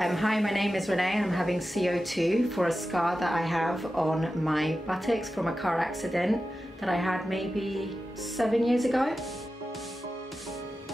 Um, hi, my name is Renee and I'm having CO2 for a scar that I have on my buttocks from a car accident that I had maybe seven years ago.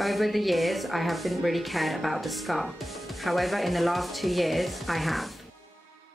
Over the years, I haven't really cared about the scar. However, in the last two years, I have.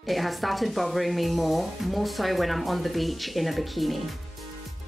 It has started bothering me more, more so when I'm on the beach in a bikini.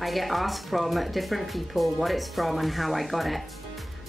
I get asked from different people what it's from and how I got it.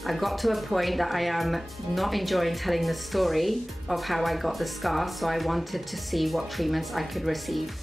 I got to a point that I am not enjoying telling the story of how I got the scar, so I wanted to see what treatments I could receive.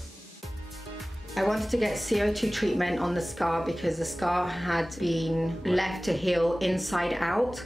I wanted to get CO2 treatment on the scar because the scar had been left to heal inside out.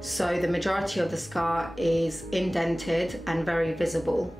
So the majority of the scar is indented and very visible.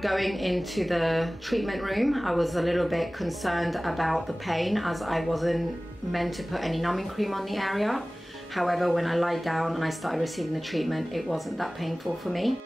Going into the treatment room, I was a little bit concerned about the pain as I wasn't meant to put any numbing cream on the area. However, when I lied down and I started receiving the treatment, it wasn't that painful for me.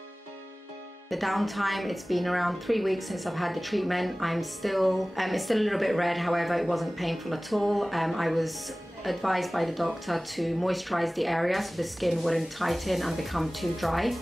The downtime, it's been around three weeks since I've had the treatment. I'm still, um, it's still a little bit red, however, it wasn't painful at all. Um, I was advised by the doctor to moisturize the area so the skin wouldn't tighten and become too dry.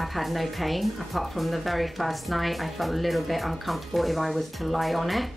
I've had no pain, apart from the very first night, I felt a little bit uncomfortable if I was to lie on it.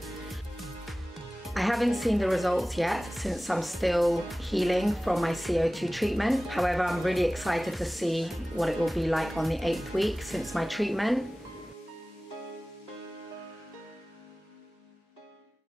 I haven't seen the results yet since I'm still healing from my CO2 treatment. However, I'm really excited to see what it will be like on the eighth week since my treatment.